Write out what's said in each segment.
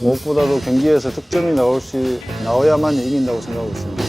무엇보다도 경기에서 득점이 나올 수 나와야만 이긴다고 생각하고 있습니다.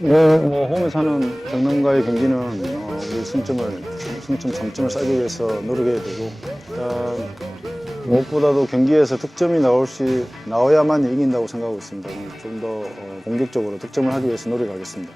네, 뭐 홈에서 하는 경남과의 경기는 어, 우리 승점을 승점 3점을 쌓기 위해서 노력해야 되고 일단 무엇보다도 경기에서 득점이 나올 수 나와야만 이긴다고 생각하고 있습니다. 좀 더 어, 공격적으로 득점을 하기 위해서 노력하겠습니다.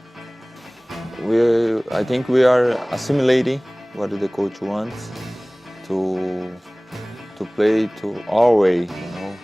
we I think we are assimilating what the coach wants to to play to our way. You know,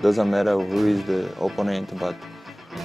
doesn't matter who is the opponent, but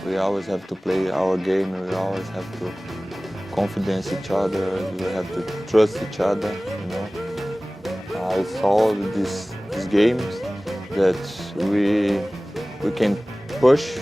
we always have to play our game. We always have to confidence each other. We have to trust each other. You know, I saw this these games that we we can push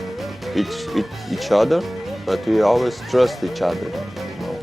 each each, each other, but we always trust each other. You know?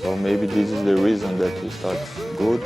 So maybe this is the reason that we start good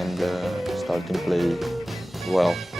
and uh, starting play well.